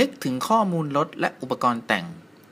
นึกถึงข้อมูลรถและอุปกรณ์แต่ง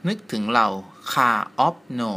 นึกถึงเรา Car of No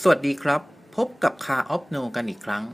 สวัสดีครับ พบกับ Car of No กันอีกครั้ง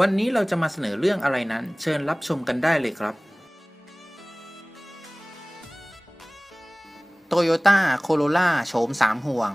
วันนี้เราจะมาเสนอเรื่องอะไรนั้น เชิญรับชมกันได้เลยครับ Toyota Corolla โฉม 3 ห่วง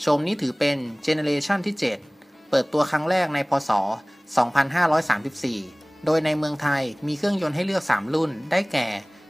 โฉมนี้ถือเป็นเจเนเรชันที่ 7 เปิดตัวครั้งแรกในพศ 2534 โดยในเมืองไทยมีเครื่องยนต์ให้เลือก 3 รุ่น ได้แก่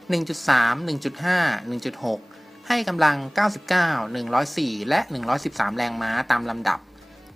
1.3 1.5 1.6 ให้กำลัง 99 104 และ 113 แรงม้าตามลำดับ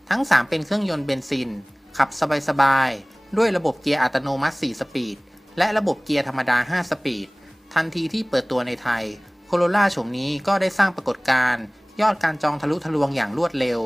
ทั้ง 3 เป็นเครื่องยนต์เบนซิน ขับสบายๆ ด้วยระบบเกียร์อัตโนมัติ 4 สปีด และระบบเกียร์ธรรมดา 5 สปีด ทันทีที่เปิดตัวในไทย โคโรล่าโฉมนี้ก็ได้สร้างปรากฏการณ์ยอดการจองทะลุทะลวงอย่างรวดเร็ว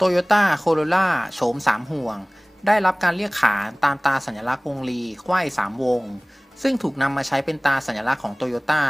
Toyota Corolla โฉม 3 ห่วง ได้รับการเรียกขานตามตาสัญลักษณ์วงรีไขว้3วง ซึ่งถูกนำมาใช้เป็นตาสัญลักษณ์ของ Toyota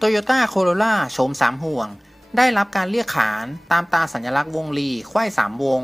Toyota Corolla โฉม3ห่วง ได้รับการเรียกขานตามตาสัญลักษณ์วงรีไขว้3วง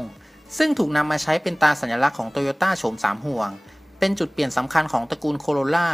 ซึ่งถูกนำมาใช้เป็นตาสัญลักษณ์ของ Toyota โฉม3ห่วง เป็นจุดเปลี่ยนสำคัญของตระกูล Corolla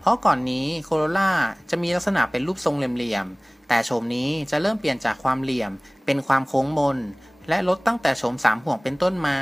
เพราะก่อนนี้ Corolla จะมีลักษณะเป็นรูปทรงเหลี่ยมๆ แต่โฉมนี้จะเริ่มเปลี่ยนจากความเหลี่ยมเป็นความโค้งมน และรถตั้งแต่โฉม3ห่วงเป็นต้นมา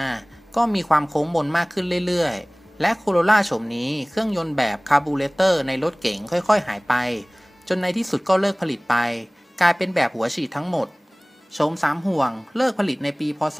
ก็มีความโค้งมนมากขึ้นเรื่อยๆ และ Corolla โฉมนี้เครื่องยนต์แบบคาร์บูเรเตอร์ในรถเก๋งค่อย ๆ หายไป จนในที่สุดก็เลิกผลิตไป กลายเป็นแบบหัวฉีดทั้งหมดโฉม3ห่วง เลิกผลิตในปี พศ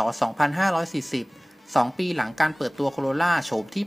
2540 2 ปีหลังการเปิดตัว Corolla โฉมที่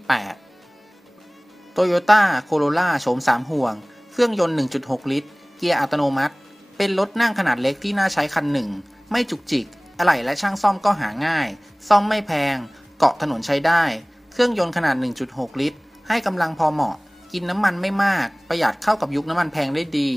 8 Toyota Corolla โฉม3 ห่วง เครื่องยนต์ 1.6 ลิตร เกียร์อัตโนมัติ เป็นรถนั่งขนาดเล็กที่น่าใช้คันหนึ่ง ไม่จุกจิก อะไหล่และช่างซ่อมก็หาง่าย ซ่อมไม่แพง เกาะถนนใช้ได้ เครื่องยนต์ขนาด 1.6 ลิตร ให้กำลังพอเหมาะ กินน้ำมันไม่มาก ประหยัดเข้ากับยุคน้ำมันแพงได้ดี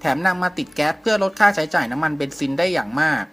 แถมนำมาติดแก๊สเพื่อลดค่าใช้จ่ายน้ำมันเบนซินได้อย่างมาก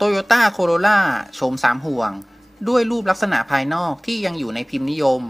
Toyota Corolla โฉม3 ห่วง ด้วยรูปลักษณะภายนอกที่ยังอยู่ในพิมพ์นิยม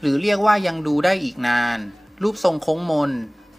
หรือเรียกว่ายังดูได้อีกนาน รูปทรงโค้งมน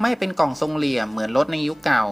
ไม่เป็นกล่องทรงเหลี่ยมเหมือนรถในยุคเก่า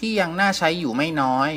ที่ยังน่าใช้อยู่ไม่น้อย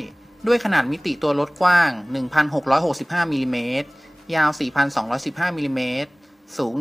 ด้วยขนาดมิติตัวรถกว้าง 1,665มิลลิเมตรยาว 4,215มิลลิเมตรสูง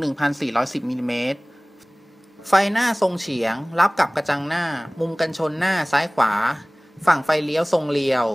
1,410มิลลิเมตรไฟหน้าทรงเฉียง รับกับกระจังหน้า มุมกันชนหน้าซ้ายขวา ฝังไฟเลี้ยวทรงเรียว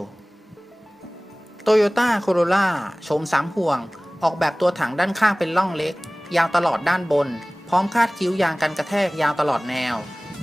Toyota Corolla โฉม3ห่วง ออกแบบตัวถังด้านข้างเป็นล่องเล็ก ยาวตลอดด้านบน พร้อมคาดคิ้วยางกันกระแทกยาวตลอดแนว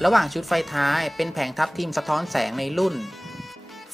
ระหว่างชุดไฟท้ายเป็นแผงทับทิมสะท้อนแสงในรุ่น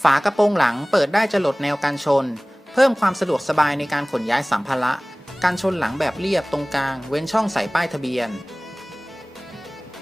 ฝากระโปรงหลังเปิดได้จะหลดแนวการชน เพิ่มความสะดวกสบายในการขนย้ายสัมภาระการชนหลังแบบเรียบตรงกลาง เว้นช่องใส่ป้ายทะเบียน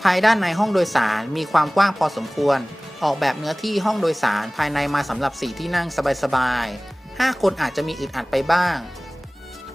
ภายด้านในห้องโดยสารมีความกว้างพอสมควร ออกแบบเนื้อที่ห้องโดยสารภายในมาสำหรับ 4 ที่นั่งสบายๆ 5 คนอาจจะมีอึดอัดไปบ้าง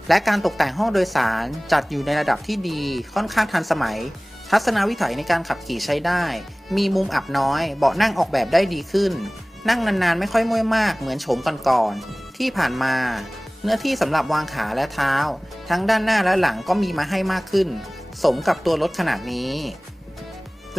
และการตกแต่งห้องโดยสารจัดอยู่ในระดับที่ดีค่อนข้างทันสมัย ทัศนวิถัยในการขับขี่ใช้ได้ มีมุมอับน้อย เบาะนั่งออกแบบได้ดีขึ้น นั่งนานๆ ไม่ค่อยมุ่ยมากเหมือนโฉมก่อนๆที่ผ่านมาเนื้อที่สำหรับวางขาและเท้า ทั้งด้านหน้าและหลังก็มีมาให้มากขึ้น สมกับตัวรถขนาดนี้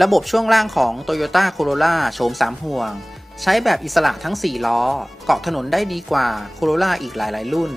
ระบบช่วงล่างของ Toyota Corolla โฉม 3 ห่วง ใช้แบบอิสระทั้ง 4 ล้อ เกาะถนนได้ดีกว่า Corolla อีกหลายๆ รุ่น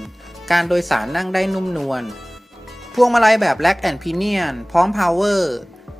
การโดยสารนั่งได้นุ่มนวลพวงมาลัยแบบ Rack and Pinion พร้อม Power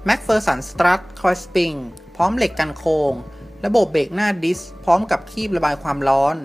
MacPherson Strut Coil Spring พร้อมเหล็กกันโคง ระบบเบรกหน้าดิสพร้อมกับคีบระบายความร้อน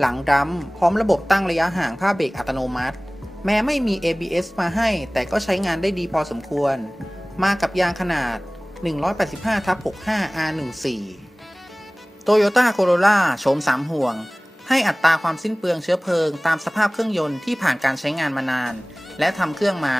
หลังดรัมพร้อมระบบตั้งระยะห่างผ้าเบรกอัตโนมัติ แม้ไม่มี ABS มาให้ แต่ก็ใช้งานได้ดีพอสมควร มากับยางขนาด 185ทับ65 R14 Toyota Corolla โฉม3 ห่วง ให้อัตราความสิ้นเปลืองเชื้อเพลิง ตามสภาพเครื่องยนต์ที่ผ่านการใช้งานมานาน และทำเครื่องมา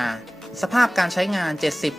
สภาพการใช้งาน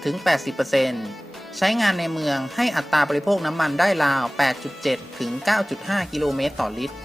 70-80% ใช้งานในเมืองให้อัตราบริโภคน้ำมันได้ราว 8.7 ถึง 9.5 กิโลเมตรต่อลิตร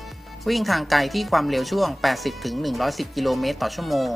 วิ่งทางไกลที่ความเร็วช่วง 80 ถึง 110 กิโลเมตรต่อชั่วโมง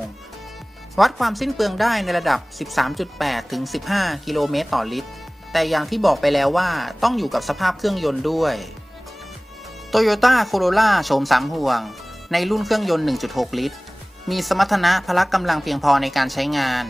วัดความสิ้นเปลืองได้ในระดับ 13.8 ถึง 15 กิโลเมตรต่อลิตร แต่อย่างที่บอกไปแล้วว่าต้องอยู่กับสภาพเครื่องยนต์ด้วย Toyota Corolla โฉม3ห่วง ในรุ่นเครื่องยนต์ 1.6 ลิตร มีสมรรถนะพละกำลังเพียงพอในการใช้งาน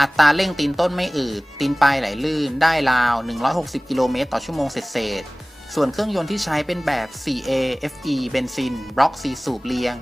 อัตราเร่งตีนต้นไม่อืด ตีนปลายไหลลื่น ได้ราว 160 กิโลเมตรต่อชั่วโมงเศษๆส่วนเครื่องยนต์ที่ใช้เป็นแบบ 4A FE เบนซิน บล็อก 4 สูบเรียง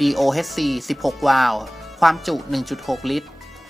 DOHC 16 วาล์ว ความจุ 1.6 ลิตร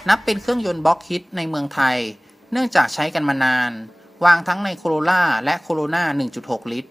นับเป็นเครื่องยนต์บล็อกฮิตในเมืองไทย เนื่องจากใช้กันมานาน วางทั้งในโคโรล่าและโคโรนา 1.6 ลิตร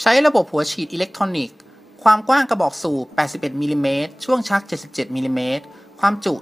ใช้ระบบหัวฉีดอิเล็กทรอนิกส์ ความกว้างกระบอกสูบ 81มิลลิเมตรช่วงชัก 77มิลลิเมตร ความจุ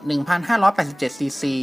1,587 ซีซี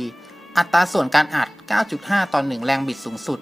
อัตราส่วนการอัด 9.5 ต่อ 1 แรงบิดสูงสุด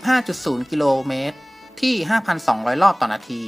15.0 กิโลเมตร ที่ 5,200 รอบต่อนาที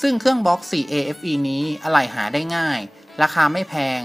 ซึ่งเครื่องบล็อก 4A-FE นี้อะไหล่หาได้ง่าย ราคาไม่แพง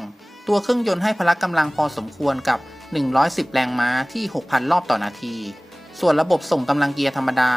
ตัวเครื่องยนต์ให้พละกำลังพอสมควรกับ 110 แรงม้าที่ 6,000 รอบต่อนาที ส่วนระบบส่งกำลังเกียร์ธรรมดา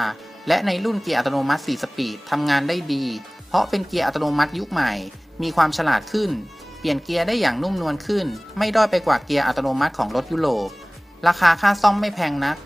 และในรุ่นเกียร์อัตโนมัติ 4 สปีดทำงานได้ดี เพราะเป็นเกียร์อัตโนมัติยุคใหม่ มีความฉลาดขึ้น เปลี่ยนเกียร์ได้อย่างนุ่มนวลขึ้น ไม่ด้อยไปกว่าเกียร์อัตโนมัติของรถยุโรป ราคาค่าซ่อมไม่แพงนัก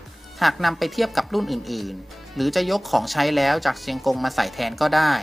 หากนำไปเทียบกับรุ่นอื่น ๆ หรือจะยกของใช้แล้วจากเชียงกงมาใส่แทนก็ได้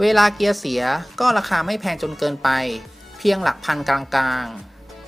เวลาเกียร์เสียก็ราคาไม่แพงจนเกินไป เพียงหลักพันกลาง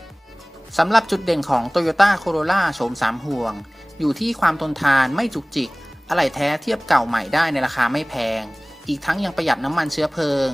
ๆสำหรับจุดเด่นของ Toyota Corolla โฉม3ห่วง อยู่ที่ความทนทานไม่จุกจิกอะไหล่แท้เทียบเก่าใหม่ได้ในราคาไม่แพง อีกทั้งยังประหยัดน้ำมันเชื้อเพลิง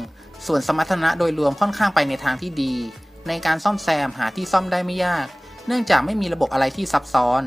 ส่วนสมรรถนะโดยรวมค่อนข้างไปในทางที่ดี ในการซ่อมแซมหาที่ซ่อมได้ไม่ยาก เนื่องจากไม่มีระบบอะไรที่ซับซ้อน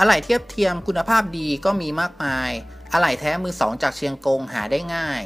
อะไหล่เทียบเทียมคุณภาพดีก็มีมากมาย อะไหล่แท้มือสองจากเชียงกงหาได้ง่าย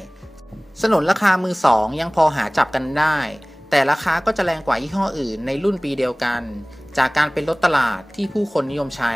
สนนราคามือสองยังพอหาจับกันได้ แต่ราคาก็จะแรงกว่ายี่ห้ออื่นในรุ่นปีเดียวกัน จากการเป็นรถตลาดที่ผู้คนนิยมใช้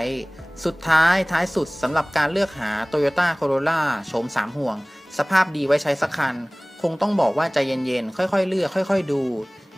สุดท้ายท้ายสุดสำหรับการเลือกหา Toyota Corolla โฉม3 ห่วง สภาพดีไว้ใช้สักคัน คงต้องบอกว่าใจเย็นๆ ค่อยๆ เลือก ค่อย ๆ ดู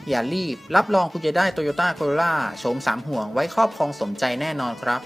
อย่ารีบ รับรองคุณจะได้ Toyota Corolla โฉม3ห่วงไว้ครอบครองสมใจแน่นอนครับ